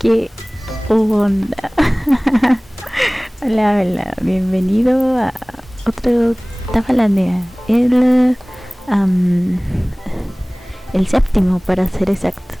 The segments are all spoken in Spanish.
¿Qué onda? hola, hola, bienvenido a otro Tafalandia. El, el séptimo, para ser exacto.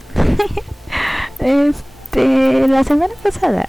este, la semana pasada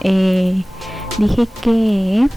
eh, dije que.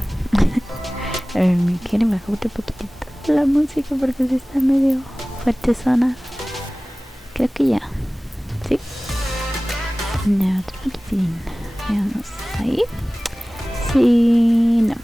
ver, me quiere bajar un poquitito la música porque se está medio fuerte zona. Creo que ya. Veamos ahí. Sí, no.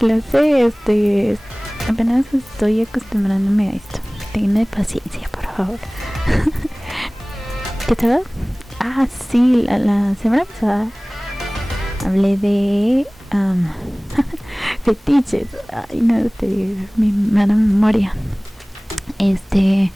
Lo sé, estoy. Apenas estoy acostumbrándome a esto. Tenme paciencia, por favor. ¿Qué tal? Ah, sí, la, la semana pasada hablé de um, fetiches. Ay, no te digo, mi mala memoria. Este.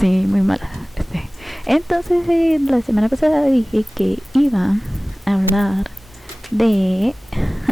sí, muy mala. Entonces, eh, la semana pasada dije que iba a hablar de.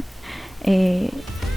eh,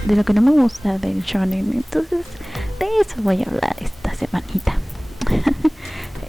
de lo que no me gusta del shonen. Entonces, de eso voy a hablar esta semanita.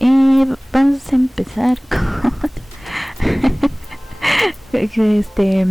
y vamos a empezar con. este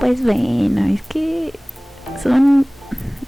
pues bueno es que son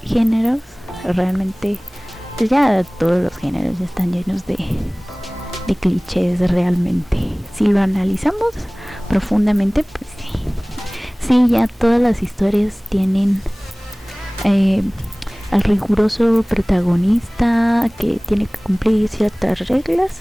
géneros realmente ya todos los géneros ya están llenos de, de clichés realmente. Si lo analizamos profundamente pues sí. Sí ya todas las historias tienen eh, al riguroso protagonista que tiene que cumplir ciertas reglas.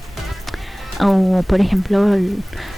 O por ejemplo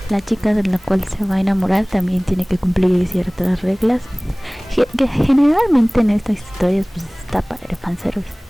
la chica de la cual se va a enamorar también tiene que cumplir ciertas reglas. Que generalmente en estas historias pues está para el fanservice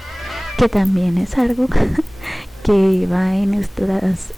que también es algo que va en estas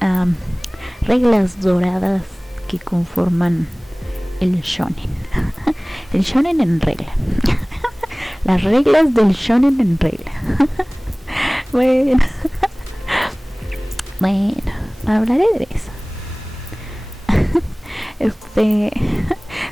reglas doradas que conforman el shonen. El shonen en regla. Las reglas del shonen en regla. Bueno bueno hablaré de eso. este,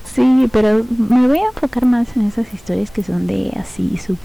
sí, pero me voy a enfocar más en esas historias que son de así, su,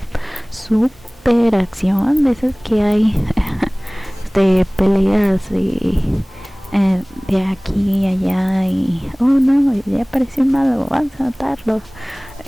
super acción, de esas que hay de peleas de, eh, de aquí y allá y, oh no, ya apareció malo, vamos a matarlo.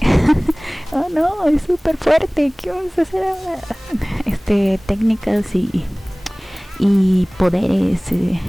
oh no, es súper fuerte, ¿qué vamos a hacer? Este, técnicas y y poderes eh,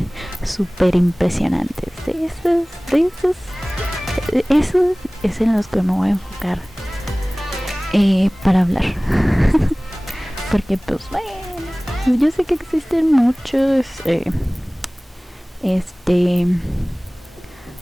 súper impresionantes. De esos, esos, esos es en los que me voy a enfocar eh, para hablar. Porque pues bueno, yo sé que existen muchos, eh, este,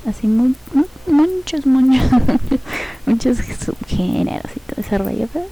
así muchos, muchos, muchos subgéneros y todo ese rollo, pero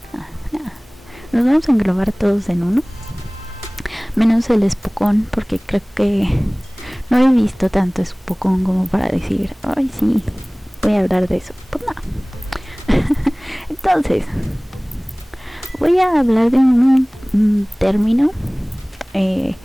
nos vamos a englobar todos en uno menos el espocón porque creo que no he visto tanto espocón como para decir ay sí voy a hablar de eso pues no. Entonces voy a hablar de un, término eh,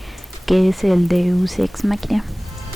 que es el de Ex máquina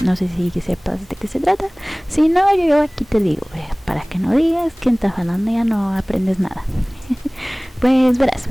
no sé si sepas de qué se trata. Si no yo aquí te digo eh, para que no digas que en hablando ya no aprendes nada. Pues verás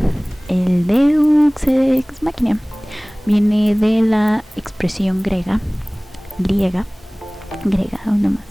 el Deus Ex máquina viene de la expresión griega, griega, griega, una más,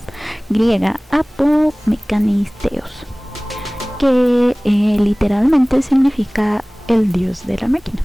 griega apomecanisteos, que eh, literalmente significa el dios de la máquina.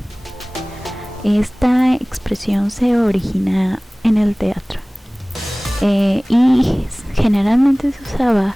Esta expresión se origina en el teatro eh, y generalmente se usaba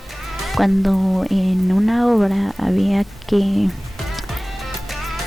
cuando en una obra había que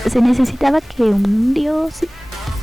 se necesitaba que un dios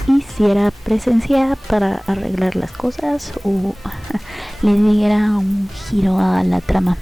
hiciera presencia para arreglar las cosas o le diera un giro a la trama.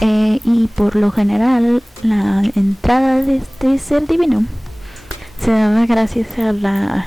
Eh, y por lo general la entrada de este ser divino se daba gracias a la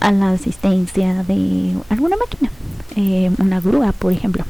a la asistencia de alguna máquina, eh, una grúa por ejemplo.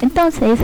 Entonces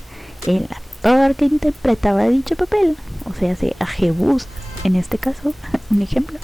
el actor que interpretaba dicho papel, o sea, a Jebus en este caso, un ejemplo,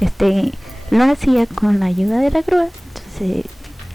este lo hacía con la ayuda de la grúa entonces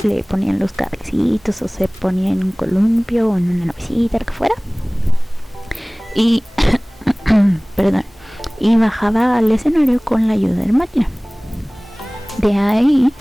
le ponían los cablecitos o se ponía en un columpio o en una navecita lo que fuera. Y perdón y bajaba al escenario con la ayuda de la máquina. De ahí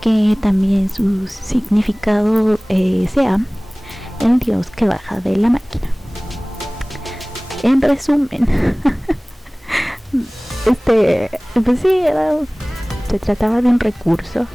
que también su significado eh, sea el dios que baja de la máquina. En resumen, este, pues sí, se trataba de un recurso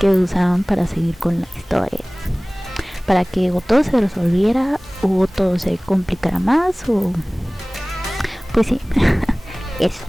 que usaban para seguir con la historia. Para que o todo se resolviera o todo se complicara más o... Pues sí, eso.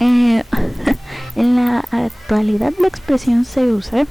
Eh, en la actualidad la expresión se usa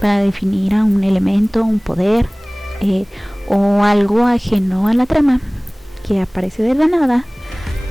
para definir a un elemento, un poder eh, o algo ajeno a la trama que aparece de la nada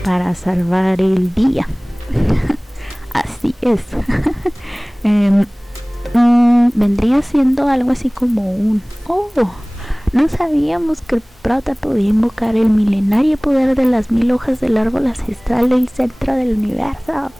para salvar el día. así es. Em, mm, vendría siendo algo así como un... Oh, no sabíamos que el prota podía invocar el milenario poder de las mil hojas del árbol ancestral del centro del universo.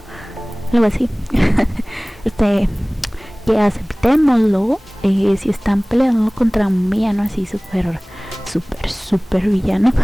Algo así. este, que aceptémoslo eh, si están peleando contra un villano así súper, súper, súper villano.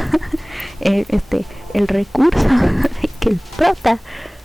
Eh, este, el recurso de que el prota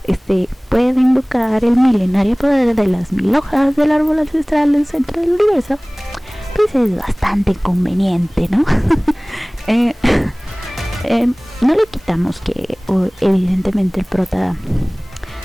este, puede invocar el milenario poder de las mil hojas del árbol ancestral del centro del universo pues es bastante conveniente, ¿no? Eh, eh, no le quitamos que evidentemente el prota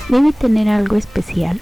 debe tener algo especial,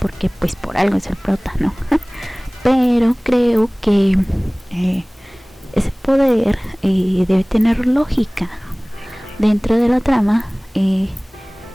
porque pues por algo es el prota, ¿no? Pero creo que eh, ese poder debe tener lógica dentro de la trama.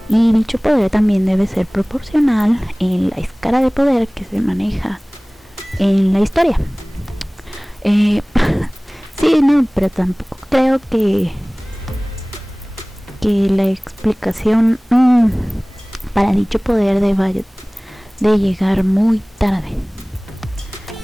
Y dicho poder también debe ser proporcional en la escala de poder que se maneja en la historia. Eh, sí, no, pero tampoco creo que que la explicación mm, para dicho poder deba de llegar muy tarde.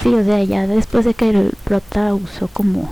Sí, o sea, ya después de que el prota usó como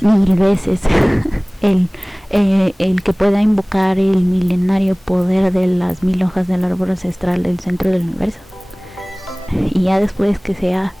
mil veces el, eh, el que pueda invocar el milenario poder de las mil hojas del árbol ancestral del centro del universo. Y ya después que sea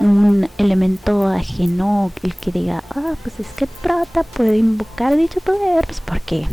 un elemento ajeno el que diga ah pues es que Prata puede invocar dicho poder pues porque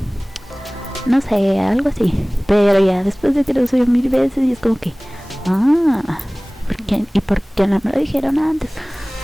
no sé algo así. Pero ya después de que lo usé mil veces y es como que ah ¿por y por qué no me lo dijeron antes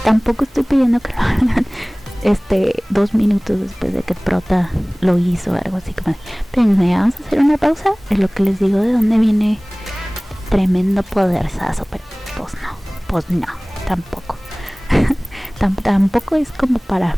tampoco estoy pidiendo que lo hagan este dos minutos después de que Prota lo hizo algo así como pero vamos a hacer una pausa es lo que les digo de dónde viene tremendo poderzazo, pero pues no, pues no, tampoco. tampoco es como para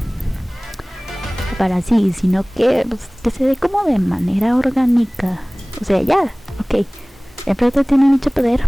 para sí, sino que, pues, que se dé como de manera orgánica. O sea, ya, ok. El proto tiene mucho poder.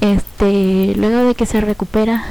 Este, luego de que se recupera,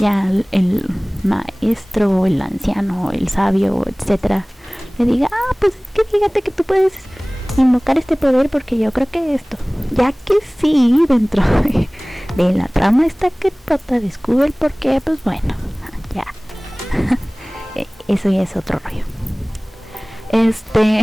ya el, maestro, el anciano, el sabio, etcétera, le diga, ah, pues que fíjate que tú puedes invocar este poder porque yo creo que esto, ya que sí, dentro de, la trama está que Prota descubre el porqué, pues bueno, ya. E, eso ya es otro rollo. Este,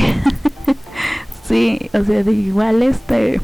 sí, o sea, de igual este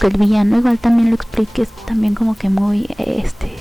que el villano igual también lo explique también como que muy este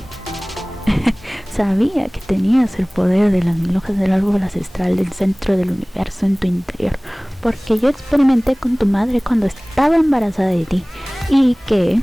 sabía que tenías el poder de las mil hojas del árbol ancestral del centro del universo en tu interior, porque yo experimenté con tu madre cuando estaba embarazada de ti y que,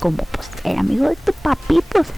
como pues era amigo de tu papi, pues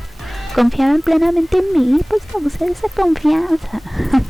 confiaban plenamente en mí, pues abusé esa confianza.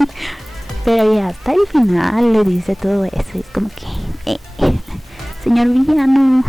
Pero ya hasta el final le dice todo eso, es como que, eh, señor villano,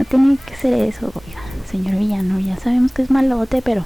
no tiene que ser eso, oiga, señor villano, ya sabemos que es malote, pero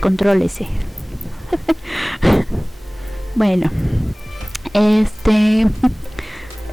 contrólese. bueno, este.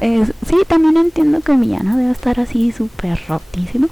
sí, también entiendo que villano debe estar así súper rotísimo.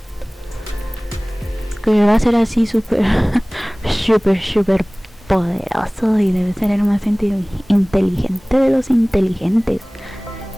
Que va a ser así súper, súper, súper poderoso y debe ser el más inteligente de los inteligentes.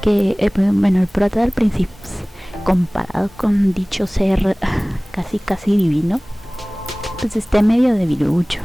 Que, eh, pues, bueno, el prota del principio, comparado con dicho ser casi, casi divino pues esté medio de virucho.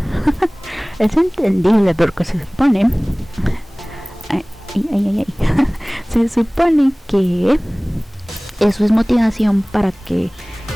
es entendible porque se supone... se supone que eso es motivación para que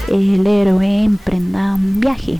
el héroe emprenda un viaje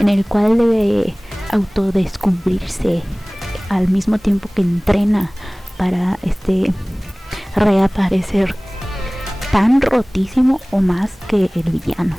en el cual debe autodescubrirse al mismo tiempo que entrena para este reaparecer tan rotísimo o más que el villano.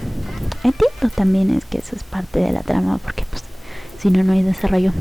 Entiendo también es que eso es parte de la trama porque pues si no no hay desarrollo.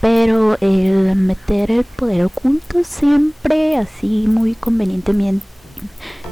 Pero el meter el poder oculto siempre así muy convenientemente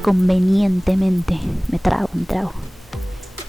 convenientemente me trago, me trago.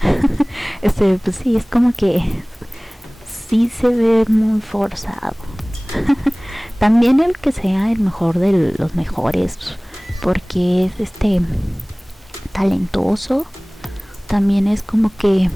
este pues sí, es como que sí se ve muy forzado. También el que sea el mejor de los mejores, porque es este talentoso. También es como que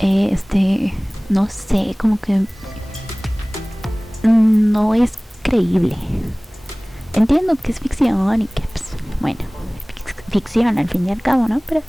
eh, este no sé, como que no es creíble. Entiendo que es ficción y que pues, bueno, ficción al fin y al cabo, ¿no? Pero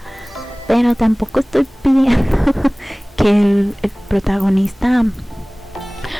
pero tampoco estoy pidiendo que el, protagonista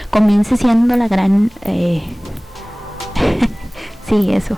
comience siendo la gran eh, sí eso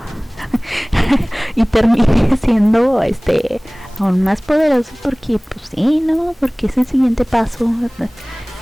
y termine siendo este aún más poderoso porque pues sí no porque es el siguiente paso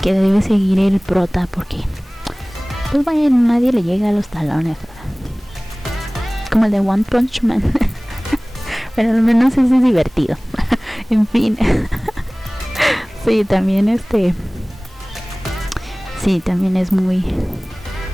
que debe seguir el prota porque pues vaya nadie le llega a los talones como el de One Punch Man pero al menos eso es divertido en fin. sí, también este. Sí, también es muy.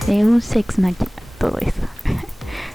De un sex máquina, todo eso.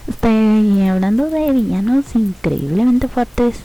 Estoy hablando de villanos increíblemente fuertes.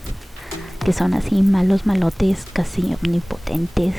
Que son así malos malotes, casi omnipotentes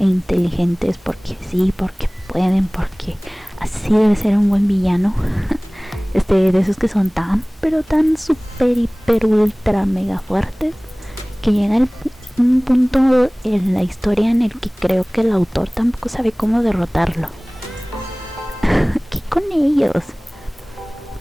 e inteligentes. Porque sí, porque pueden, porque así debe ser un buen villano. Este, de esos que son tan, pero tan super, hiper, ultra, mega fuertes que llega un punto en la historia en el que creo que el autor tampoco sabe cómo derrotarlo. ¿Qué con ellos?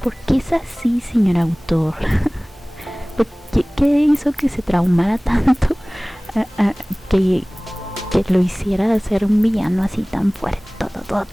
¿Por qué es así, señor autor? ¿Qué, hizo que se traumara tanto? que, lo hiciera ser un villano así tan fuerte, todo.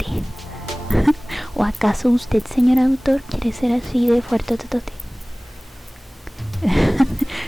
¿O acaso usted, señor autor, quiere ser así de fuerte, todo?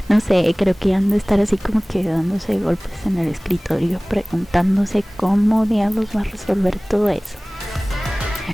no sé, creo que han de estar así como que dándose golpes en el escritorio, preguntándose cómo diablos va a resolver todo eso.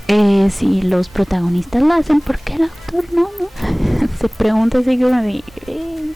Eh, si los protagonistas lo hacen, ¿por qué el autor no? Se pregunta así como de, eh,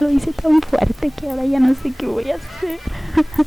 lo hice tan fuerte que ahora ya no sé qué voy a hacer.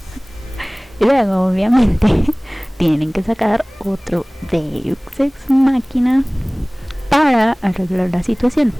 y luego, obviamente, tienen que sacar otro Deus Ex Máquina para arreglar la situación.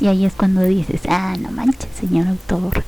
Y ahí es cuando dices, ah, no manches, señor autor,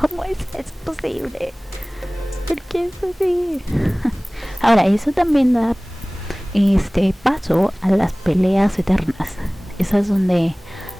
¿cómo es, posible? ¿Por qué es así? Ahora, eso también da este paso a las peleas eternas. Esas donde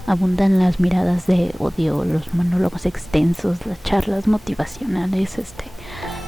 abundan las miradas de odio, los monólogos extensos, las charlas motivacionales este,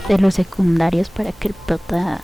de los secundarios para que el prota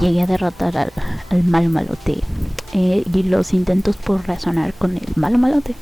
llegué a derrotar al, al malo malote eh, y los intentos por razonar con el malo malote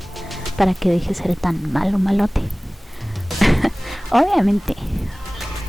para que deje ser tan malo malote obviamente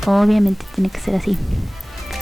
obviamente tiene que ser así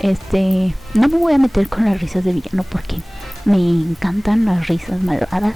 este no me voy a meter con las risas de villano porque me encantan las risas malvadas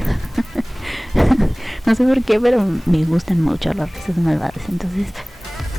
no sé por qué pero me gustan mucho las risas malvadas entonces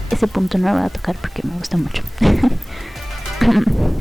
ese punto no lo voy a tocar porque me gusta mucho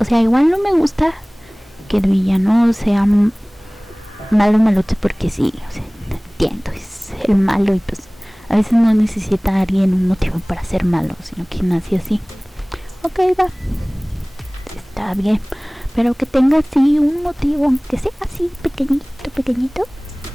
O sea, igual no me gusta que el villano sea malo malote porque sí, o sea, entiendo, es el malo y pues a veces no necesita a alguien un motivo para ser malo, sino que nace así. Ok, va. Está bien. Pero que tenga así un motivo, aunque sea así pequeñito, pequeñito,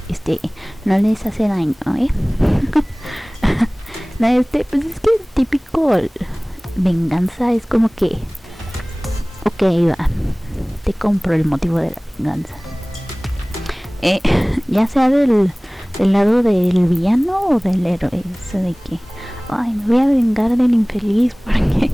este, no les hace daño, ¿eh? este, pues es que el típico venganza es como que Ok, va. Te compro el motivo de la venganza. Eh, ya sea del, del lado del villano o del héroe. Eso de que, ay, me voy a vengar del infeliz porque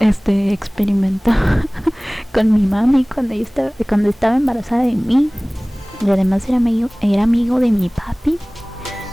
este experimentó con mi mami cuando estaba, cuando estaba embarazada de mí. Y además era amigo, era amigo de mi papi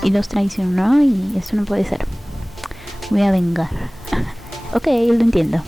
y los traicionó y eso no puede ser. Voy a vengar. ok, lo entiendo.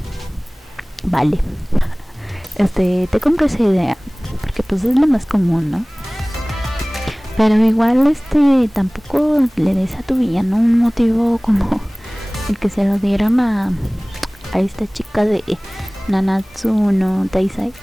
Vale. Este, te compro esa idea. Porque pues es lo más común, ¿no? Pero igual este tampoco le des a tu villano un motivo como el que se lo dieron a, a esta chica de Nanatsu no Taisai.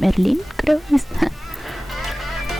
Merlin, creo.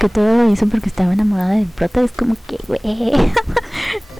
que todo lo hizo porque estaba enamorada del prota. Es como que, güey,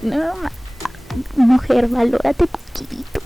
no, mujer, valórate poquito.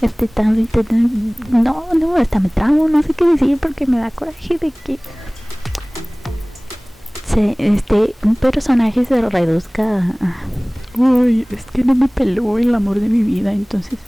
Este tan, no, no, hasta me tramo, no sé qué decir porque me da coraje de que se, este, un personaje se reduzca a, uy, es que no me peló el amor de mi vida, entonces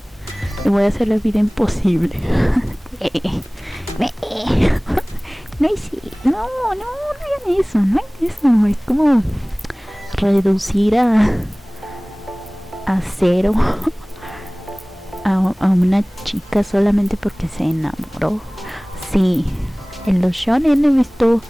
le voy a hacer la vida imposible. no no, no, no hagan eso, no hagan eso, es como reducir a, a cero a, a una chica solamente porque se enamoró. Sí, en los shonen he visto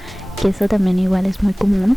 que eso también igual es muy común,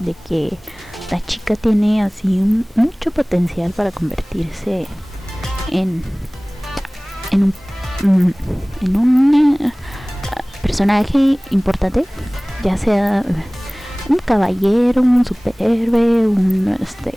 de que la chica tiene así mucho potencial para convertirse en en un mm, en un eh, personaje importante ya sea un caballero un superhéroe un este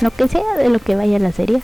lo que sea de lo que vaya la serie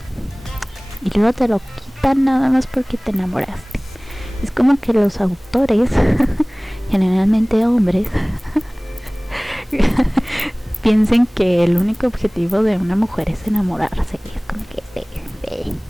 y luego te lo quitan nada más porque te enamoraste es como que los autores generalmente hombres piensen que el único objetivo de una mujer es enamorarse. Es como que ve,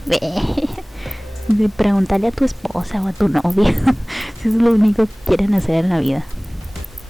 ve. Preguntarle a tu esposa o a tu novia si es lo único que quieren hacer en la vida.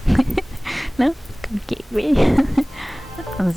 ¿No? Como que ve.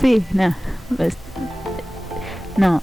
sí, no. Pues, no.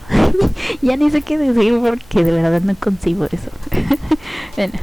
ya ni sé qué decir porque de verdad no concibo eso. bueno.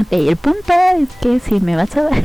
Ok, el punto es que si me vas a dar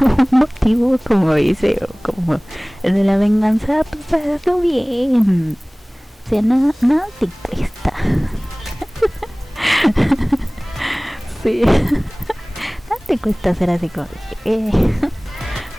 un motivo como dice, o como el de la venganza, pues hazlo bien. Sea, nada, nada te cuesta. sí. Nada te cuesta hacer así como eh.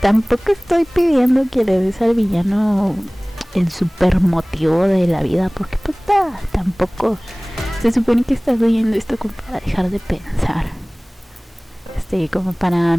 Tampoco estoy pidiendo que le des al villano el super motivo de la vida, porque pues tampoco se supone que estás oyendo esto como para dejar de pensar este, como para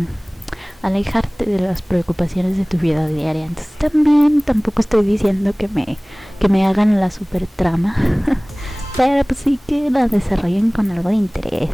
alejarte de las preocupaciones de tu vida diaria. Entonces también tampoco estoy diciendo que me, que me hagan la super trama, pero pues sí que la desarrollen con algo de interés.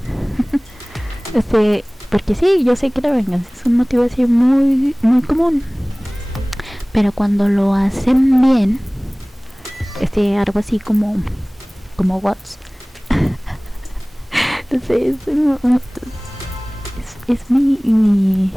este, porque sí, yo sé que la venganza es un motivo así muy, muy común. Pero cuando lo hacen bien, este, algo así como, como Watts. Entonces, es mi, mi,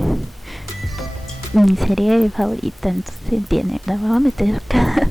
mi serie favorita, entonces tiene, la voy a meter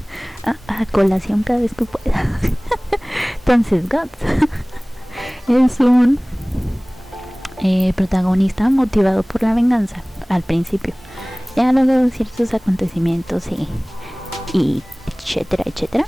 a, colación cada vez que pueda. entonces, Guts es un eh, protagonista motivado por la venganza al principio. Ya luego ciertos acontecimientos y, y etcétera, etcétera,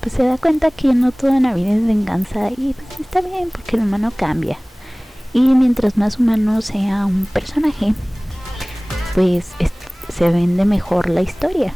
pues se da cuenta que no toda la vida es venganza y pues está bien porque el humano cambia y mientras más humano sea un personaje, pues se vende mejor la historia.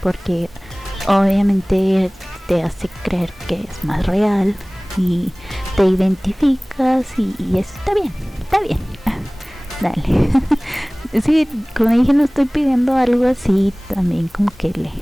Porque obviamente te hace creer que es más real y te identificas y, eso está bien, está bien. Dale. sí, como dije, no estoy pidiendo algo así, también como que le,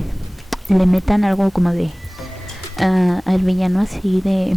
le metan algo como de uh, al villano así de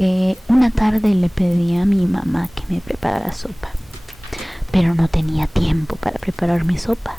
eh, una tarde le pedí a mi mamá que me preparara sopa, pero no tenía tiempo para preparar mi sopa,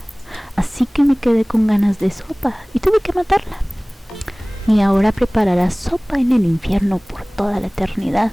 así que me quedé con ganas de sopa y tuve que matarla. Y ahora preparará sopa en el infierno por toda la eternidad.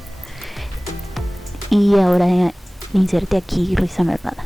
Y ahora inserte aquí risa malvada.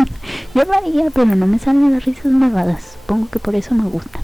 Yo lo haría, pero no me salen las risas malvadas. Supongo que por eso me gustan.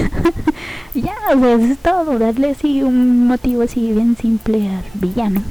ya, o sea, es todo, darle así un motivo así bien simple al villano.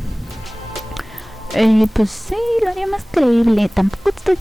Eh, pues sí, lo haría más creíble. Tampoco estoy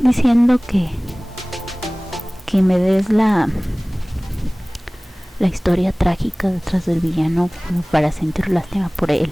diciendo que que me des la la historia trágica detrás del villano como para sentir lástima por él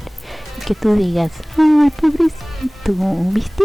y que tú digas ay pobrecito viste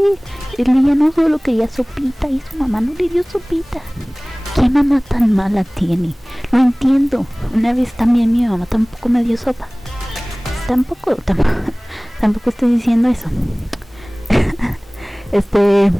el villano solo quería sopita y su mamá no le dio sopita ¿Qué mamá tan mala tiene? No entiendo. Una vez también mi mamá tampoco me dio sopa. Tampoco, tampoco, estoy diciendo eso. este,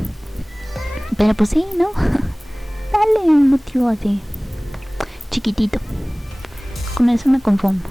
pero pues sí, ¿no? Dale un motivo así, chiquitito. Con eso me conformo.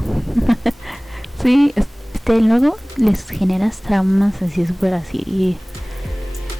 sí, este, luego les generas traumas así súper así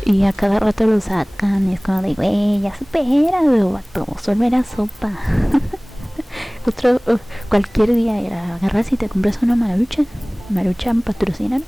y a cada rato lo sacan y es como de, güey, ya supera, vato, solo era sopa. Otro, uh, cualquier día agarras y te compras una marucha, marucha patrocinanos.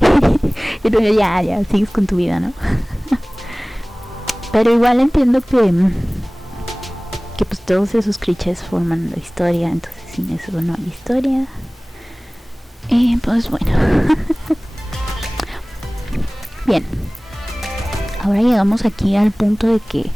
y luego ya, ya, sigues con tu vida, ¿no? Pero igual entiendo que que pues todos esos clichés forman la historia, entonces sin eso no hay historia. Y pues bueno. Bien. Ahora llegamos aquí al punto de que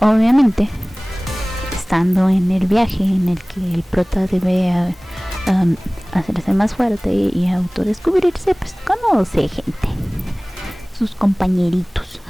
obviamente estando en el viaje en el que el prota debe um, hacerse más fuerte y autodescubrirse, pues conoce gente, sus compañeritos.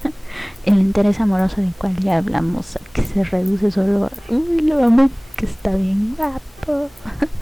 el interés amoroso del cual ya hablamos, que se reduce solo a, uy, lo amo, que está bien guapo,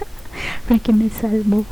porque me salvó,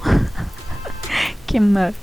qué mal.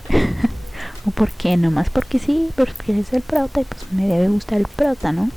o por qué, nomás porque sí, porque es el prota y pues me debe gustar el prota, ¿no?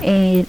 Eh,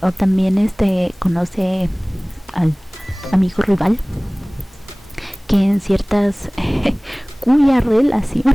o también este conoce al amigo rival que en ciertas cuya relación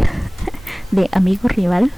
de amigo rival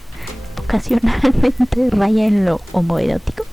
ocasionalmente raya en lo homoerótico.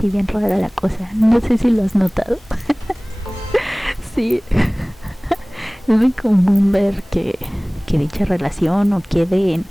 Si bien rara la cosa, no sé si lo has notado. sí, es muy común ver que, que dicha relación o quede en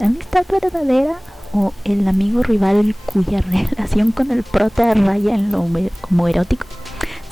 amistad verdadera o el amigo rival cuya relación con el prota raya en lo homoerótico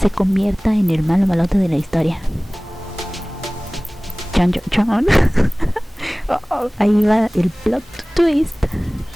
se convierta en el malo malote de la historia. Chon, chon. ahí va el plot twist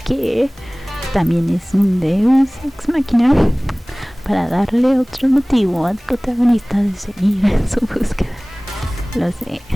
que también es un Deus Ex Máquina para darle otro motivo al protagonista de seguir en su búsqueda. Lo sé.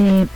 Eh,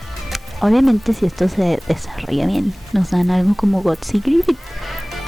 obviamente si esto se desarrolla bien, nos dan algo como Gods y Griffith.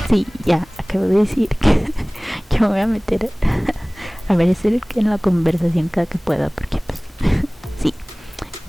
Sí, ya acabo de decir que yo voy a meter a ver si en la conversación cada que pueda porque pues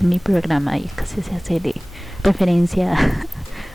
mi programa y casi se hace de referencia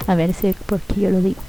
a verse porque yo lo digo.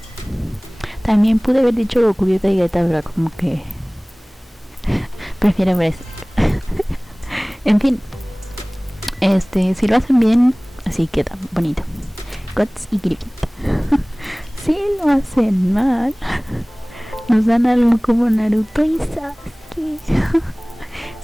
También pude haber dicho lo cubierta y gata, pero como que prefiero verse. en fin, este, si lo hacen bien, así queda bonito. Guts y Griffith. si lo hacen mal, nos dan algo como Naruto y Sasuke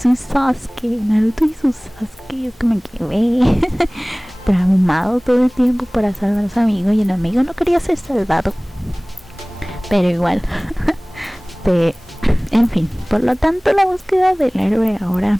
su Sasuke, Naruto y su Sasuke, como que ve traumado todo el tiempo para salvar a su amigo y el amigo no quería ser salvado. Pero igual, este, en fin, por lo tanto la búsqueda del héroe ahora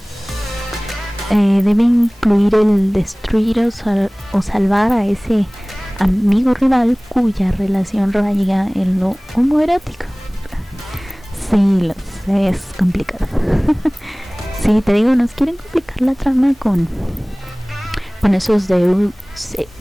eh, debe incluir el destruir o, salvar a ese amigo rival cuya relación raya en lo homoerótico. Sí, lo es complicado. Sí, te digo, nos quieren complicar la trama con, con esos Deus,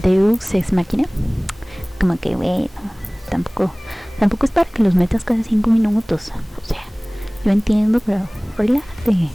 Deus Ex Máquina. Como que, bueno, tampoco, tampoco es para que los metas cada cinco minutos. O sea, yo entiendo, pero relájate.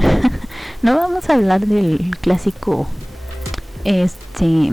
no vamos a hablar del clásico este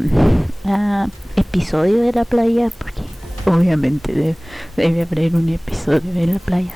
episodio de la playa porque obviamente debe, debe haber un episodio de la playa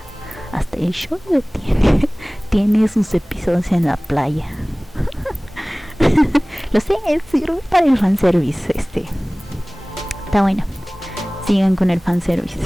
hasta el show tiene, tiene sus episodios en la playa. Lo sé, sirve para el fanservice. Este. Está bueno. Sigan con el fanservice.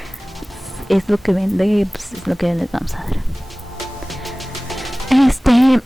es lo que vende, pues es lo que les vamos a dar. Este.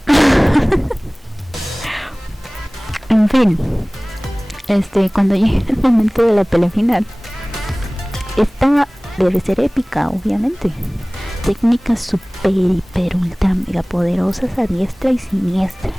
En fin. Este, cuando llegue el momento de la pelea final. Esta debe ser épica, obviamente técnicas super, hiper, ultra, mega poderosas a diestra y siniestra.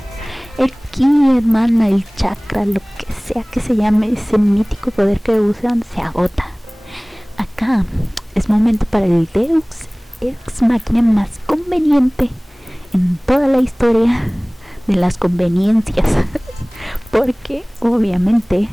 El ki, hermana, el chakra, lo que sea que se llame ese mítico poder que usan, se agota. Acá es momento para el Deus Ex máquina más conveniente en toda la historia de las conveniencias. Porque obviamente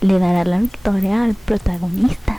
le dará la victoria al protagonista.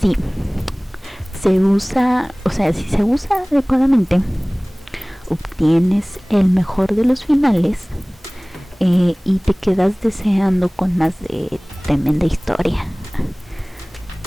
Sí, se usa, o sea, si se usa adecuadamente, obtienes el mejor de los finales eh, y te quedas deseando con más de tremenda historia.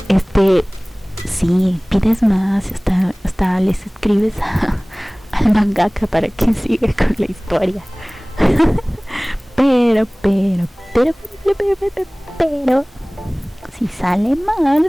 Este, si pides más, hasta, hasta les escribes al mangaka para que siga con la historia. pero, pero, pero, pero, pero, pero, pero, si sale mal.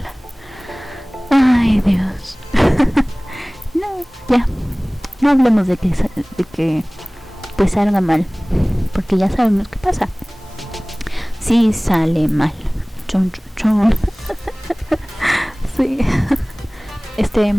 Ay, Dios. no, ya. No hablemos de que, de que pues salga mal. Porque ya sabemos qué pasa. Si sale mal. Chon, chon, sí. Este.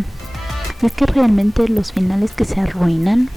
Es que realmente los finales que se arruinan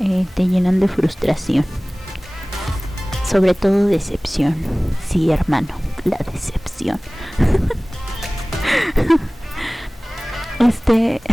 eh, te llenan de frustración. Sobre todo decepción. Sí, hermano, la decepción. este...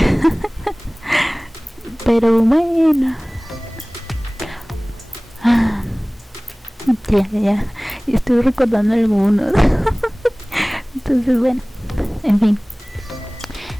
Pero bueno. Ah, ya, ya. Estoy recordando algunos. Entonces, bueno. En fin.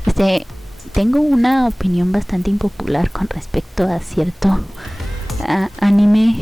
Este, tengo una opinión bastante impopular con respecto a cierto anime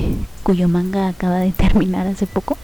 cuyo manga acaba de terminar hace poco.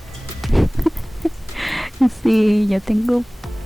sí, yo tengo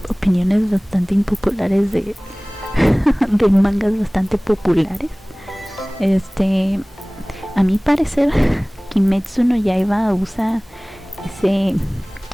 opiniones bastante impopulares de, de mangas bastante populares. Este, a mi parecer, Kimetsu no Yaiba usa ese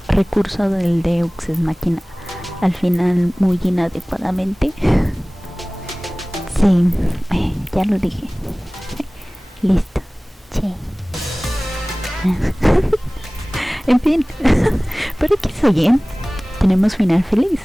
recurso del Deux es máquina al final muy inadecuadamente. Sí, ya lo dije. Listo. En fin, pero que bien. Tenemos final feliz.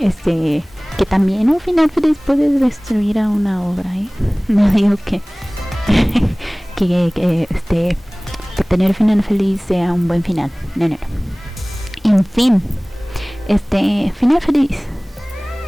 Este, que también un final feliz puede destruir a una obra, ¿eh? No digo que, que, este, que tener final feliz sea un buen final. No. En fin, este, final feliz.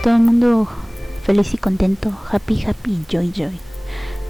Todo el mundo feliz y contento, happy, happy, joy, joy.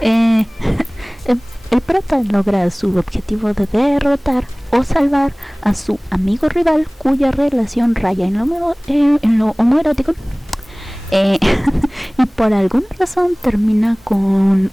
Eh, el, prota logra su objetivo de derrotar o salvar a su amigo rival cuya relación raya en lo, eh, en lo homoerótico. Eh, y por alguna razón termina con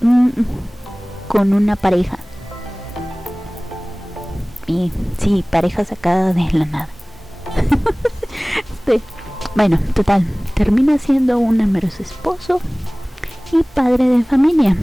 con una pareja. Y sí, pareja sacada de la nada. Este, bueno, total, termina siendo un amoroso esposo y padre de familia.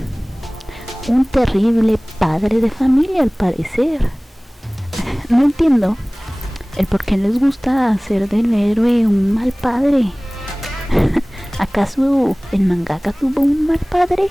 Un terrible padre de familia al parecer. No entiendo el por qué les gusta hacer del héroe un mal padre. ¿Acaso el mangaka tuvo un mal padre?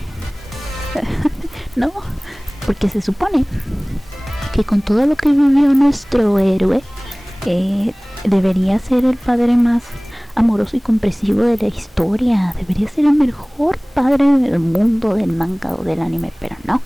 no, porque se supone que con todo lo que vivió nuestro héroe, eh, debería ser el padre más amoroso y comprensivo de la historia. Debería ser el mejor padre del mundo del manga o del anime, pero no.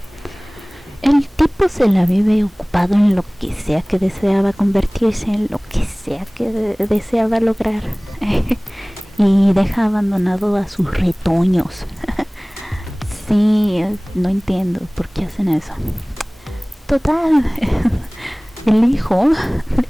El tipo se la vive ocupado en lo que sea que deseaba convertirse, en lo que sea que deseaba lograr. y deja abandonado a sus retoños. sí, no entiendo por qué hacen eso. Total, el hijo,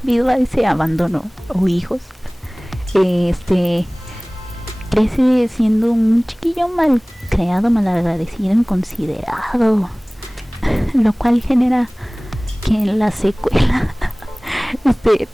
debido a ese abandono, o hijos, este crece siendo un chiquillo mal creado, mal agradecido, inconsiderado, lo cual genera que en la secuela este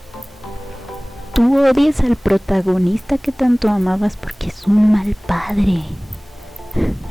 tú odies al protagonista que tanto amabas porque es un mal padre.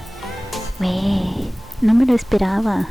no me lo esperaba.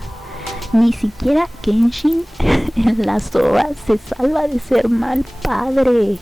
Ni siquiera Kenshin en la soa se salva de ser mal padre.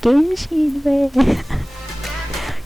Kenshin, ve.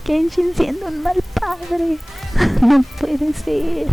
Kenshin siendo un mal padre. No puede ser.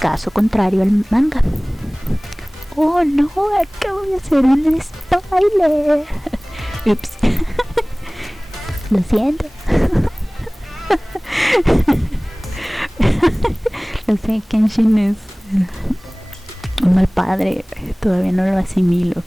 Caso contrario al manga. Oh no, acabo de hacer un spoiler. Ups. Lo siento. Lo sé, Kenshin es un mal padre. Todavía no lo asimilo.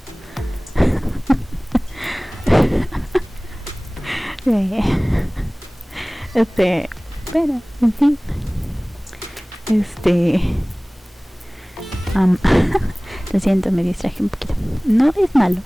Este, bueno, en fin. Este, lo siento, me distraje un poquito. No es malo.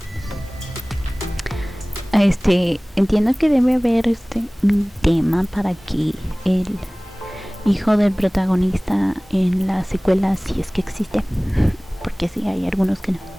Este, entiendo que debe haber este un tema para que el hijo del protagonista en la secuela, si es que existe, porque sí hay algunos que no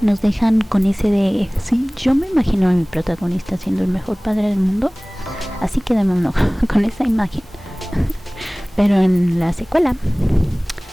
nos dejan con ese de, sí, yo me imagino a mi protagonista siendo el mejor padre del mundo, así quedémonos con esa imagen. Pero en la secuela,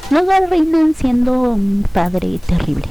nos arruinan siendo un padre terrible.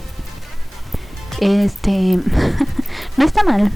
Este, no está mal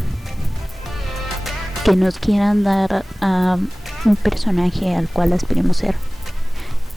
que nos quieran dar a un personaje al cual aspiremos ser,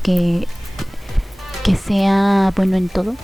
que, que sea bueno en todo,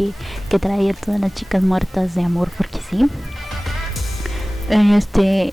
que, que trae a todas las chicas muertas de amor porque sí. Este,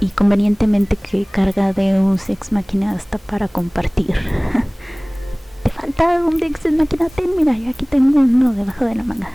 y convenientemente que carga de un sex máquina hasta para compartir. te falta un sex máquina, ten, mira, yo aquí tengo uno debajo de la manga.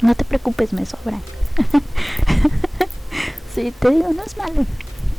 No te preocupes, me sobra. sí, te digo, no es malo.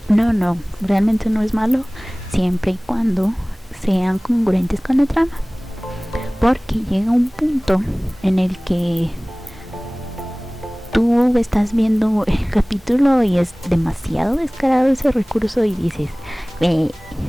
No, no, realmente no es malo siempre y cuando sean congruentes con la trama. Porque llega un punto en el que tú estás viendo el capítulo y es demasiado descarado ese recurso y dices,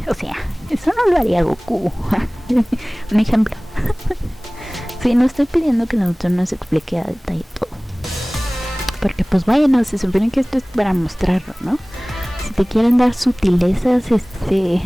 o sea, eso no lo haría Goku. Un ejemplo. sí, no estoy pidiendo que el autor nos explique a detalle todo. Porque pues bueno, se supone que esto es para mostrarlo, ¿no? Si te quieren dar sutilezas, este...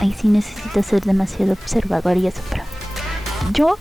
Ahí sí necesitas ser demasiado observador y eso, pero... Yo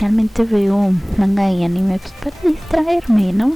realmente veo manga y anime para distraerme, ¿no?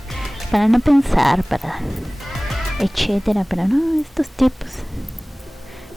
para no pensar, para etcétera, pero no, estos tipos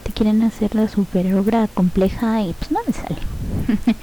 te quieren hacer la super obra compleja y pues no me sale.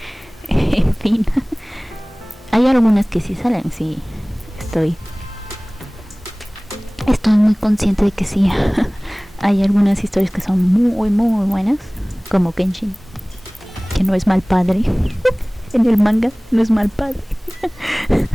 en fin, hay algunas que sí salen, sí, estoy estoy muy consciente de que sí. hay algunas historias que son muy muy buenas, como Kenshin, que no es mal padre en el manga no es mal padre.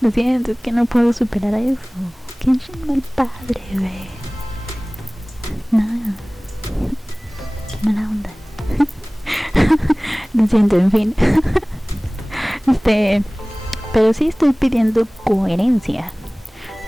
Lo siento, es que no puedo superar a eso. ¿Quién es mal padre? No. Qué mala onda. Lo siento, en fin. este. Pero sí estoy pidiendo coherencia.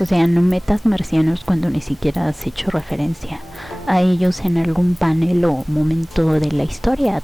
O sea, no metas marcianos cuando ni siquiera has hecho referencia a ellos en algún panel o momento de la historia.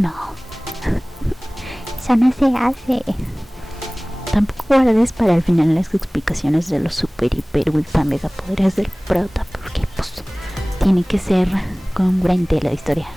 No. Eso no se hace. Tampoco guardes para el final las explicaciones de los super, hiper, ultra, mega poderes del prota, porque pues tiene que ser congruente la historia.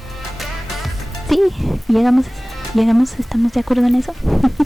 Sí, llegamos, llegamos, estamos de acuerdo en eso.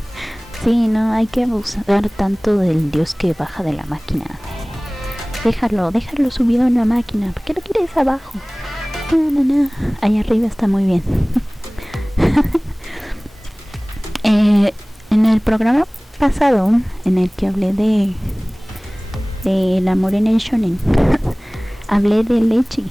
sí, no hay que abusar tanto del dios que baja de la máquina. Déjalo, déjalo subido en la máquina. ¿Por qué lo quieres abajo? No, no, no. Ahí arriba está muy bien. Eh, en el programa pasado, en el que hablé de de la amor en hablé de leche.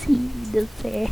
Sí, no sé.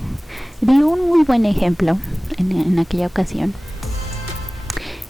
Di un muy buen ejemplo en, aquella ocasión.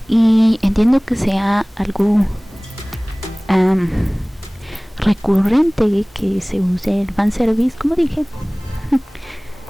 Y entiendo que sea algo recurrente que se use el fanservice, como dije.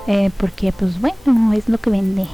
Eh, porque pues bueno, es lo que vende.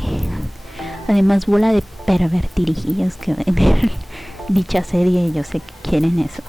Además, bola de pervertirijillos que venden dicha serie, yo sé que quieren eso.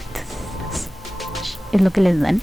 es lo que les dan.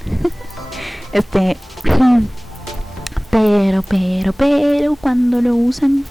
este, pero, pero, pero, cuando lo usan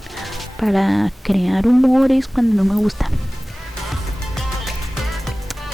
para crear humores, cuando no me gusta.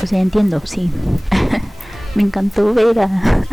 O sea, entiendo, sí. Me encantó ver a,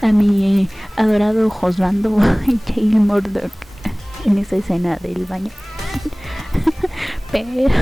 a mi adorado Josbando y Jay Murdoch en esa escena del baño. pero,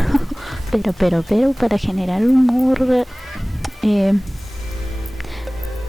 pero, pero, pero, para generar humor eh,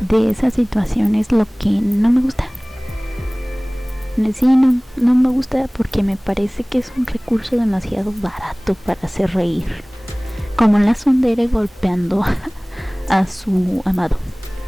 de esas situaciones, lo que no me gusta. Sí, no, me gusta porque me parece que es un recurso demasiado barato para hacer reír. Como la sondere golpeando a su amado.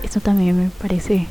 Eso también me parece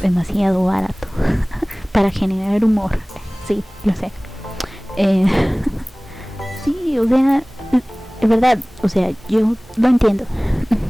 demasiado barato para generar humor. Sí, lo sé. Eh, sí, o sea, es verdad, o sea, yo lo entiendo.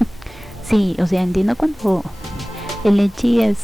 sí, o sea, entiendo cuando el echi es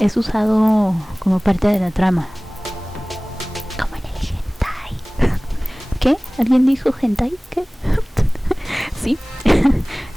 es usado como parte de la trama. Como en el hentai. ¿Qué? ¿Alguien dijo hentai? ¿Qué?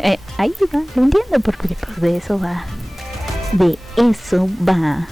Eh, ahí va, lo entiendo porque pues, de eso va de eso va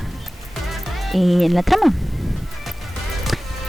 eh, la trama.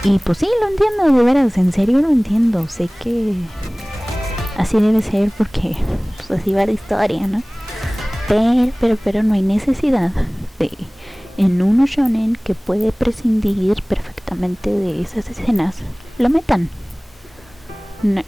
Y pues sí, lo entiendo, de veras, en serio lo entiendo. Sé que así debe ser porque pues así va la historia, ¿no? Pero, pero, pero no hay necesidad de en un shonen que puede prescindir perfectamente de esas escenas, lo metan.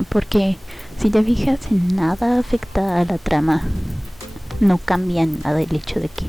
porque si te fijas en nada afecta a la trama, no cambia nada el hecho de que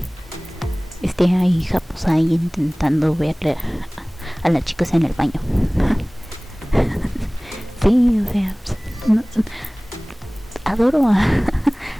esté ahí pues ahí intentando ver a, las chicas en el baño. sí, o sea, adoro a,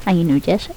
a Inuyasha.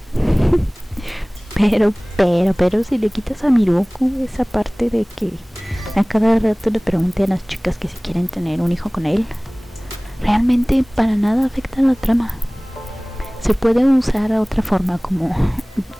pero, pero, pero si le quitas a Miroku esa parte de que a cada rato le pregunte a las chicas que si quieren tener un hijo con él, realmente para nada afecta la trama. Se puede usar otra forma como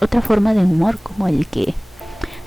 otra forma de humor como el que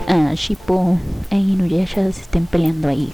uh, Shippo e Inuyasha se estén peleando ahí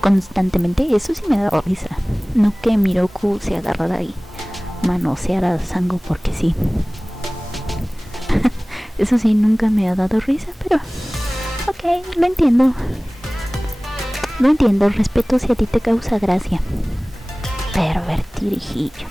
constantemente. Eso sí me da risa. No que Miroku se agarrara ahí manosear a Sango porque sí. Eso sí, nunca me ha dado risa, pero... Ok, lo entiendo. Lo entiendo, respeto si a ti te causa gracia. Pero ver tirijillo.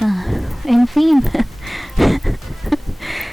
Ah, en fin.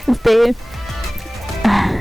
este... Ah,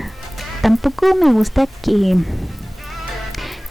tampoco me gusta que...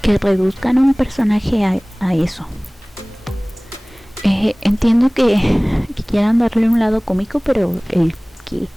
Que reduzcan un personaje a, a eso. Eh, entiendo que, que quieran darle un lado cómico, pero el que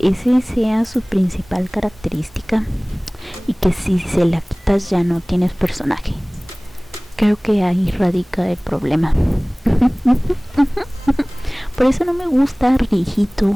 ese sea su principal característica y que si se la quitas ya no tienes personaje. Creo que ahí radica el problema. Por eso no me gusta Rijito,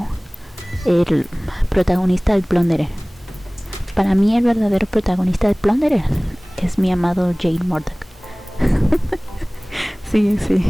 el protagonista del Plunderer. Para mí el verdadero protagonista del Plunderer es mi amado Jane Murdoch. sí, sí.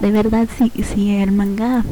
De verdad, si, si el manga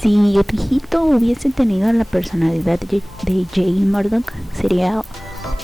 si Rijito hubiese tenido la personalidad de, Jane Murdoch, sería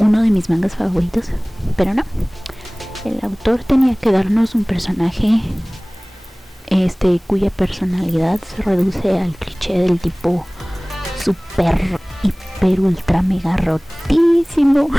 uno de mis mangas favoritos. Pero no. El autor tenía que darnos un personaje este cuya personalidad se reduce al cliché del tipo super hiper ultra mega rotísimo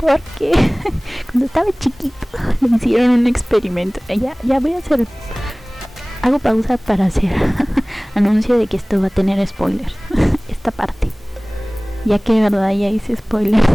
porque cuando estaba chiquito le hicieron un experimento ya ya voy a hacer hago pausa para hacer anuncio de que esto va a tener spoilers. Esta parte. Ya que de verdad ya hice spoilers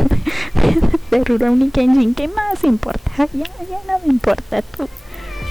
de Rurouni Kenshin. ¿Qué más importa? Ya, ya no me importa. Tú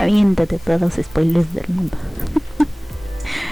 aviéntate todos los spoilers del mundo.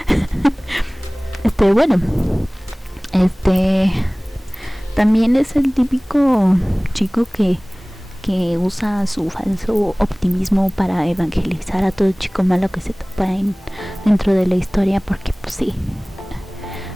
este, bueno. Este. También es el típico chico que que usa su falso optimismo para evangelizar a todo chico malo que se topa en, dentro de la historia porque pues sí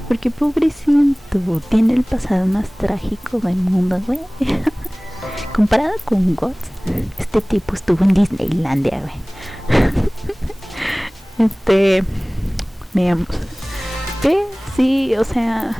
porque pobrecito tiene el pasado más trágico del mundo güey. Comparado con Gods este tipo estuvo en Disneylandia güey. Este veamos. Sí o sea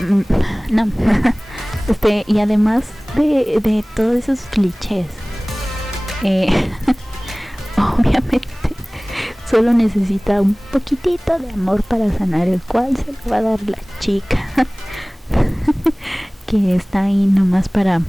mm, no. Este y además de, de todos esos clichés. Eh, obviamente solo necesita un poquitito de amor para sanar el cual se lo va a dar la chica que está ahí nomás para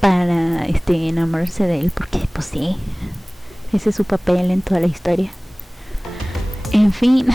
para este enamorarse de él porque pues sí ese es su papel en toda la historia en fin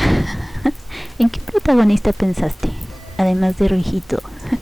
¿en qué protagonista pensaste? además de Rijito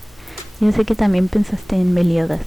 yo sé que también pensaste en Meliodas.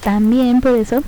También por eso,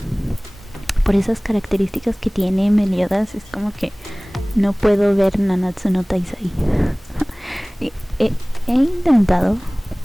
por esas características que tiene Meliodas, es como que no puedo ver Nanatsu no Taisai. he, he intentado,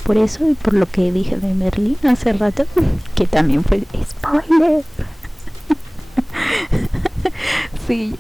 por eso y por lo que dije de Merlin hace rato, que también fue spoiler. sí,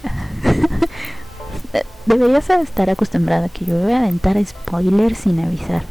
deberías estar acostumbrada que yo voy a aventar spoilers sin avisar.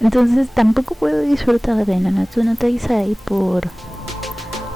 Entonces tampoco puedo disfrutar de Nanatsu no Taisai por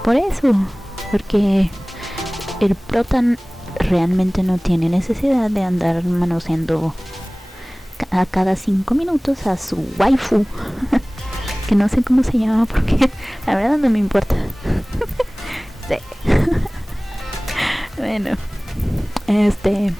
por eso, porque el protan realmente no tiene necesidad de andar manoseando a cada cinco minutos a su waifu, que no sé cómo se llama porque la verdad no me importa. bueno, este,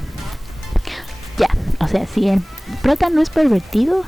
ya, o sea, si el prota no es pervertido,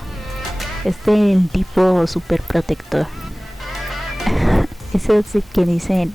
este el tipo super protector. Ese es el que dicen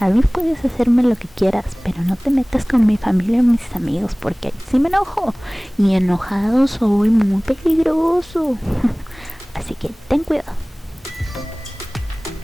A mí puedes hacerme lo que quieras, pero no te metas con mi familia y mis amigos, porque si me enojo. Y enojado soy muy peligroso. Así que ten cuidado.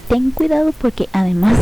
Ten cuidado porque además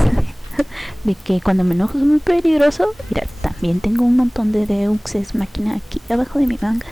de que cuando me enojo es muy peligroso, mira, también tengo un montón de Deux máquina aquí abajo de mi manga.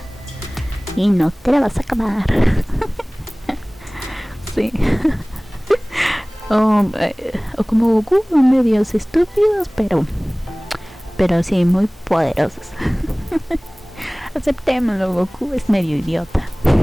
Y no te la vas a acabar. sí. O, eh, o, como Goku, medios estúpidos, pero pero sí muy poderosos. Aceptémoslo, Goku es medio idiota.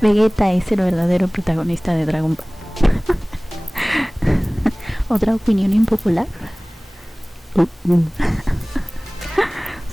Vegeta es el verdadero protagonista de Dragon Ball. Otra opinión impopular.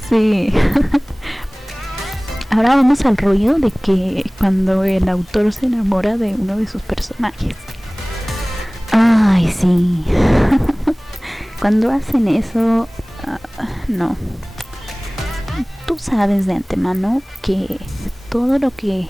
sí. Ahora vamos al rollo de que cuando el autor se enamora de uno de sus personajes. Ay, sí. cuando hacen eso, uh, no. Tú sabes de antemano que todo lo que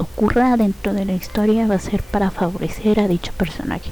ocurra dentro de la historia va a ser para favorecer a dicho personaje.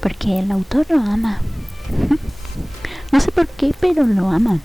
Porque el autor lo ama. no sé por qué, pero lo ama.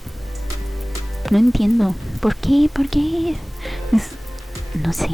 No entiendo. ¿Por qué? ¿Por qué? no sé.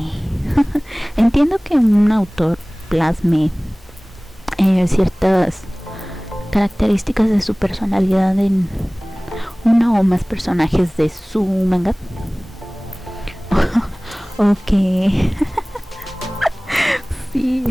entiendo que un autor plasme eh, ciertas características de su personalidad en uno o más personajes de su manga. o que sí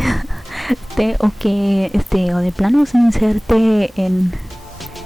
este, o que este o de plano se inserte en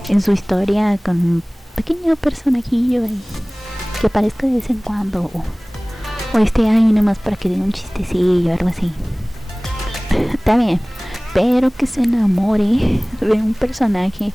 en su historia con un pequeño personajillo y que aparezca de vez en cuando o, o esté ahí nomás para que den un chistecillo o algo así está bien pero que se enamore de un personaje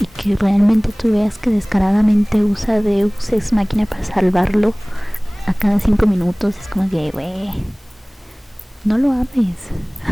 y que realmente tú veas que descaradamente usa Deus Ex Máquina para salvarlo a cada cinco minutos es como que, güey, no lo ames.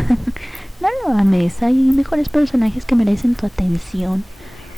no lo ames. Hay mejores personajes que merecen tu atención.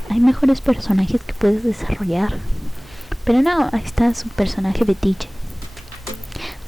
Hay mejores personajes que puedes desarrollar. Pero no, ahí está su personaje fetiche.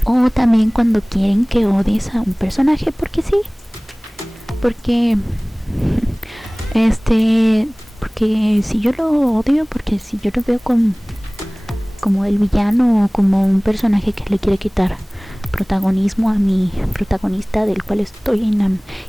O también cuando quieren que odies a un personaje, porque sí. Porque, este, porque si yo lo odio, porque si yo lo veo con como el villano o como un personaje que le quiere quitar protagonismo a mi protagonista del cual estoy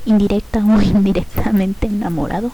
indirecta o indirectamente enamorado.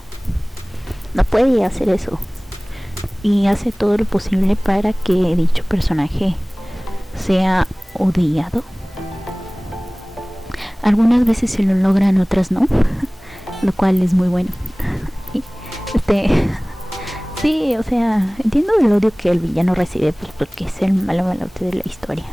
No puede hacer eso. Y hace todo lo posible para que dicho personaje sea odiado. Algunas veces se lo logran, otras no. lo cual es muy bueno. este Sí, o sea, entiendo el odio que el villano recibe pues, porque es el malo malote de la historia.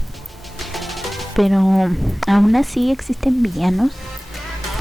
Pero aún así existen villanos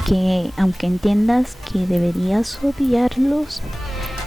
que aunque entiendas que deberías odiarlos,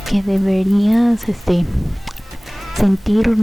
que deberías este sentir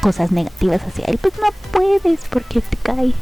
cosas negativas hacia él, pues no puedes porque te cae,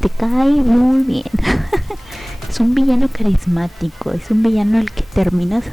te cae muy bien. es un villano carismático, es un villano al que terminas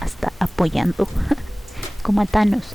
hasta apoyando, como a Thanos.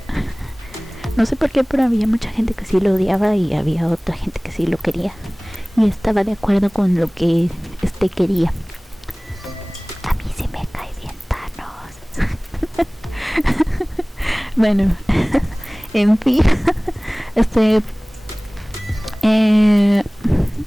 No sé por qué, pero había mucha gente que sí lo odiaba y había otra gente que sí lo quería. Y estaba de acuerdo con lo que este quería. Bueno, en fin, este. Eh,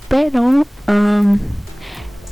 pero, um,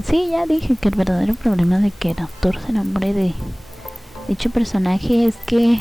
sí, ya dije que el verdadero problema de que el autor se enamore de dicho personaje es que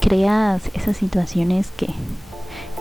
creas esas situaciones que,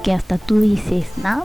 que hasta tú dices, nada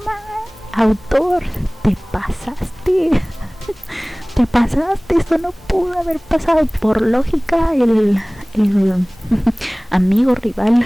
autor, te pasaste. te pasaste, eso no pudo haber pasado. Por lógica, el, el amigo rival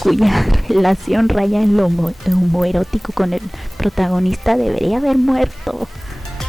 cuya relación raya en lo homoerótico con el protagonista debería haber muerto.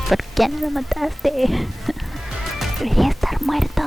¿Por qué no lo mataste? debería estar muerto.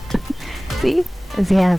sí, o sea,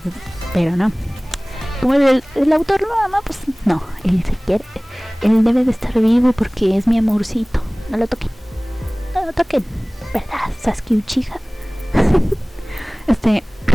pero no. Como el, autor lo ama, pues no, él se quiere, él debe de estar vivo porque es mi amorcito. No lo toquen, no lo toquen, ¿verdad? Sasuke Uchiha. Este.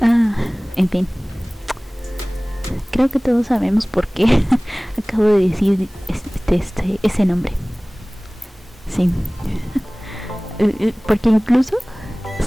ah, en fin. Creo que todos sabemos por qué acabo de decir existe este ese nombre. Sí. Eh, eh, porque incluso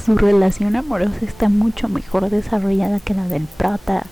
su relación amorosa está mucho mejor desarrollada que la del prota.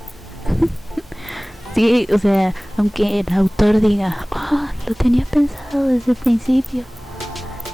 sí, o sea, aunque el autor diga, oh, lo tenía pensado desde el principio.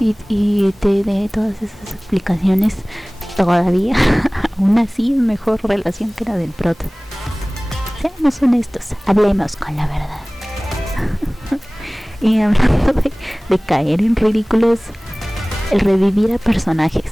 Y, y te dé todas esas explicaciones, todavía, aún así mejor relación que la del prota. Seamos honestos, hablemos con la verdad. y hablando de, caer en ridículos, el revivir a personajes.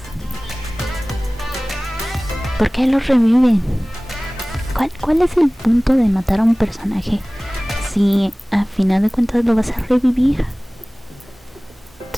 ¿Por qué los reviven? ¿Cuál, ¿Cuál es el punto de matar a un personaje si a final de cuentas lo vas a revivir?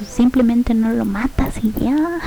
Tú simplemente no lo matas y ya.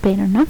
Pero no.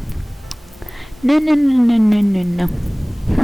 No, no, no, no, no, no, no.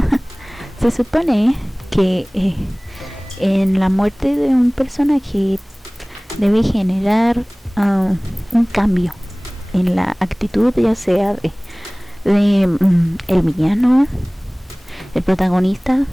Se supone que eh, en la muerte de un personaje debe generar ah, un cambio en la actitud, ya sea de, mm, el villano, el protagonista,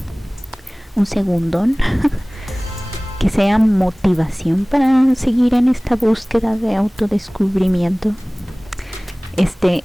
un segundón, que sea motivación para seguir en esta búsqueda de autodescubrimiento. Este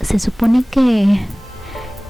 se supone que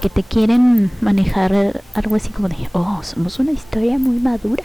que te quieren manejar algo así como de, oh, somos una historia muy madura.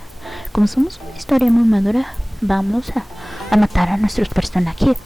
Como somos una historia muy madura, vamos a, a matar a nuestros personajes.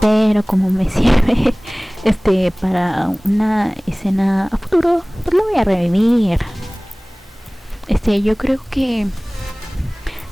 Pero como me sirve este para una escena a futuro, pues lo voy a revivir. Este, yo creo que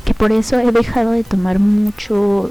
que por eso he dejado de tomar mucho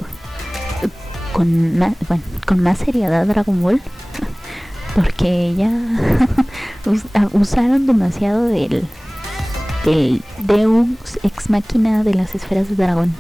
con más, bueno, con más seriedad Dragon Ball porque ya ah, usaron demasiado del del Deus ex máquina de las esferas de dragón.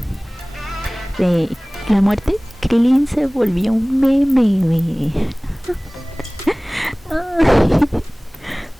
De la muerte Krillin se volvió un meme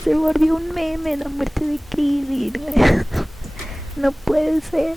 se volvió un meme la muerte de Krillin no puede ser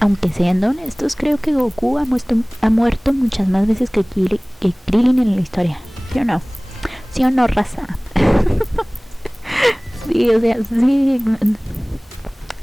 aunque siendo honestos creo que Goku ha, muerto muchas más veces que, que Krillin en la historia ¿Sí o no? ¿Sí o no, raza? sí, o sea, sí.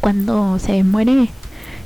Cuando se muere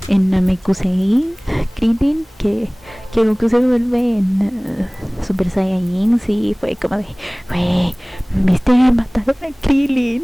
Namekusei, Krillin, que, que Goku se vuelve en uh, Super Saiyajin, sí, fue como de, güey, viste, mataron a Krillin,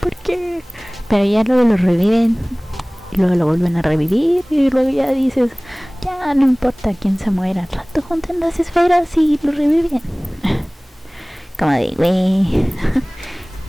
¿por qué? Pero ya luego lo reviven, y luego lo vuelven a revivir, y luego ya dices, ya no importa quién se muera, al rato juntan las esferas y lo reviven como de, güey,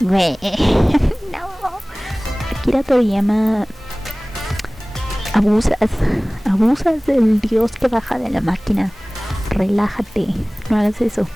güey, no. Akira Toriyama, abusas, abusas del dios que baja de la máquina. Relájate, no hagas eso.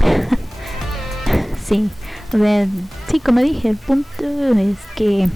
sí, o sea, sí, como dije, el punto es que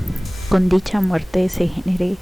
con dicha muerte se genere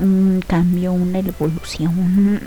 un cambio, una evolución,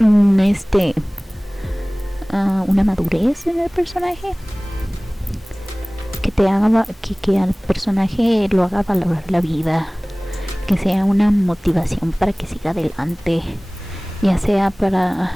un este una madurez en el personaje que te haga que, que al personaje lo haga valorar la vida que sea una motivación para que siga adelante ya sea para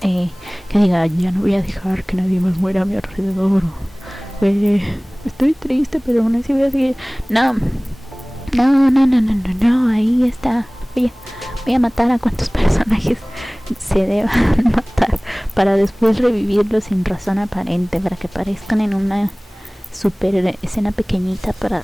eh, que diga ya no voy a dejar que nadie más muera a mi alrededor eh, estoy triste pero aún así voy a seguir no no no no no no, no ahí está. Voy a, voy a matar a cuantos personajes se deban matar para después revivirlos sin razón aparente, para que aparezcan en una super escena pequeñita para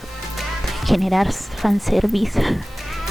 generar fanservice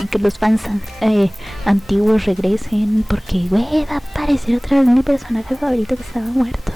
y que los fans eh, antiguos regresen porque güey va a aparecer otra vez mi personaje favorito que estaba muerto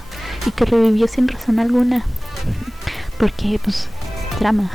y que revivió sin razón alguna. Porque pues drama.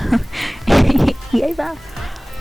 Y ahí va.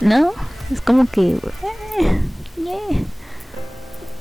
No es como que eh,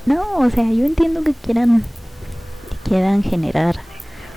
no, o sea, yo entiendo que quieran que quieran generar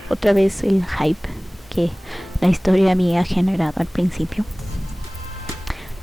otra vez el hype que la historia había generado al principio.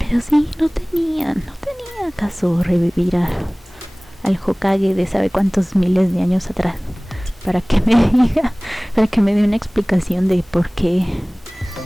Pero sí, no tenía, no tenía caso revivir al Hokage de sabe cuántos miles de años atrás para que me diga, para que me dé una explicación de por qué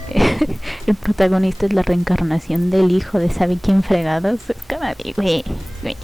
el protagonista es la reencarnación del hijo de sabe quién fregados. Es güey, güey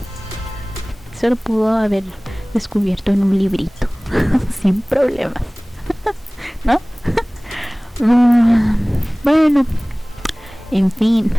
lo pudo haber descubierto en un librito, sin problemas. ¿No? Mm, bueno, en fin,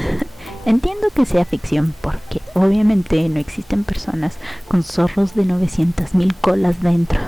Entiendo que sea ficción porque obviamente no existen personas con zorros de 900 mil colas dentro.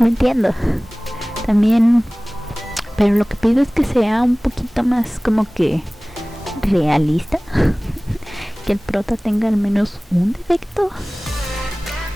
Lo entiendo. También, pero lo que pido es que sea un poquito más como que realista. que el prota tenga al menos un defecto.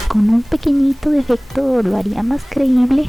Con un pequeñito defecto lo haría más creíble,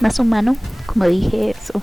más humano. Como dije, eso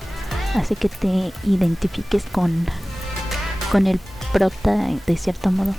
hace que te identifiques con con el prota de cierto modo.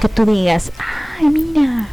Que tú digas, ay mira,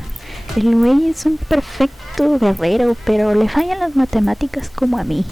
el güey es un perfecto guerrero, pero le fallan las matemáticas como a mí.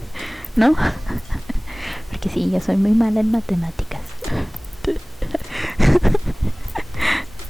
¿No? Porque sí, yo soy muy mala en matemáticas.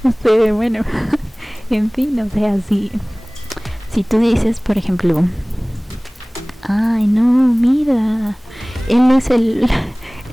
Pero bueno, en fin, o sea, si, si tú dices, por ejemplo, ay no, mira, él es el,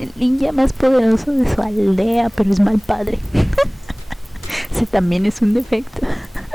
el ninja más poderoso de su aldea, pero es mal padre. Ese también es un defecto.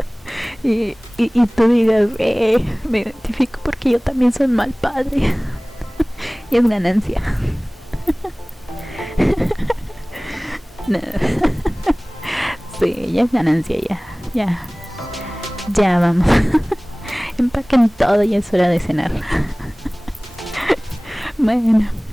y, y, tú digas, eh, me identifico porque yo también soy mal padre. y es ganancia. sí, ya es ganancia, ya. Ya. Ya vamos. Empaquen todo, y es hora de cenar. bueno.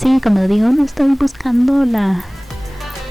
Sí, como digo, no estoy buscando la,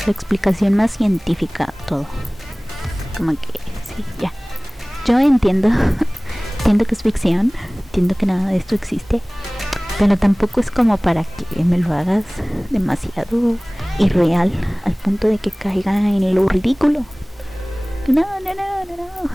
explicación más científica todo. Como que, sí, ya. Yo entiendo, entiendo que es ficción, entiendo que nada de esto existe, pero tampoco es como para que me lo hagas demasiado irreal al punto de que caiga en lo ridículo. No, no, no, no, no.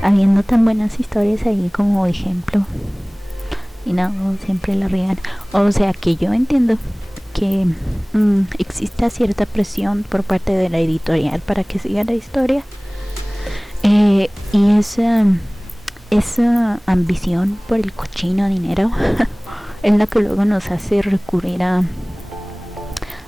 Habiendo tan buenas historias ahí como ejemplo y no siempre la riegan. O sea que yo entiendo que mm, exista cierta presión por parte de la editorial para que siga la historia eh, y esa esa ambición por el cochino dinero es la que luego nos hace recurrir a,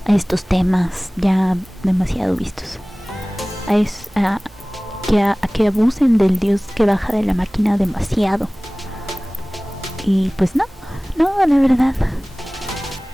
a estos temas ya demasiado vistos a, es, que, a que abusen del dios que baja de la máquina demasiado y pues no, no, la verdad.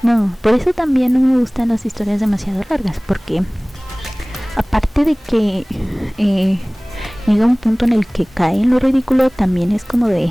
No, por eso también no me gustan las historias demasiado largas, porque aparte de que eh, llega un punto en el que cae en lo ridículo, también es como de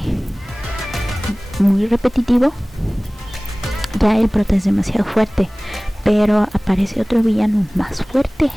muy repetitivo. Ya el prota es demasiado fuerte, pero aparece otro villano más fuerte.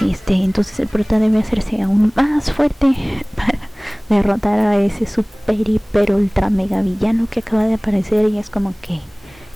Este, entonces el prota debe hacerse aún más fuerte derrotar a ese super hiper ultra mega villano que acaba de aparecer y es como que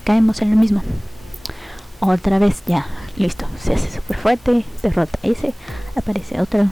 caemos en lo mismo. Otra vez ya, listo, se hace super fuerte, derrota a ese, aparece otro,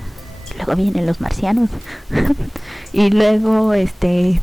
luego vienen los marcianos y luego este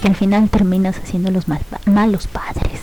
que al final terminas haciendo los malos padres.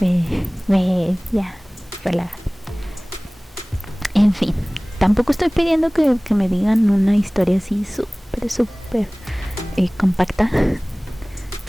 me, ya, relaja. En fin tampoco estoy pidiendo que, me digan una historia así súper, súper eh, compacta.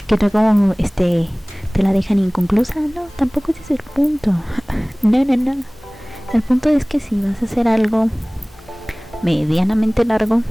Que luego este, te la dejan inconclusa. No, tampoco ese es el punto. No, no, no. El punto es que si vas a hacer algo medianamente largo,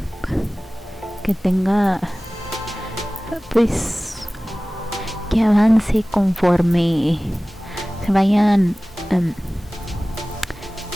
que tenga, pues, que avance conforme se vayan... Em,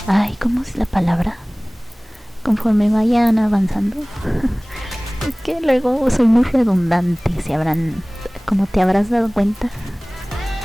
ay, ¿cómo es la palabra? Conforme vayan avanzando. es que luego soy muy redundante, se habrán, como te habrás dado cuenta,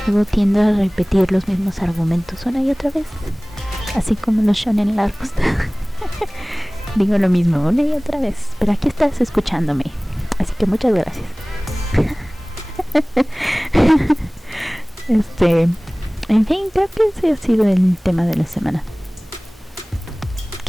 luego tiendo a repetir los mismos argumentos una y otra vez, así como los shonen largos. Digo lo mismo una y otra vez, pero aquí estás escuchándome, así que muchas gracias. este, en fin, creo que ese ha sido el tema de la semana.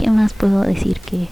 ¿Qué más puedo decir que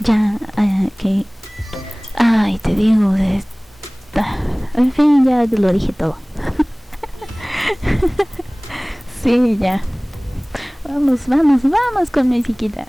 ya eh, que ay te digo en fin ya lo dije todo. Sí ya. Vamos vamos vamos con mi chiquita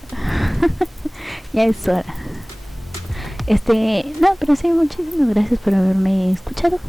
ya es hora. Este no pero sí muchísimas gracias por haberme escuchado.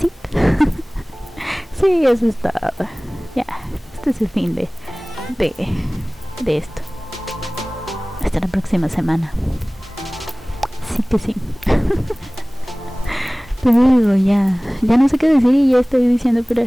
Sí. Sí eso es todo. Ya este es el fin de de, de esto. Hasta la próxima semana. Sí que sí. te digo, ya, ya no sé qué decir y ya estoy diciendo, pero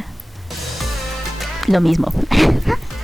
lo mismo.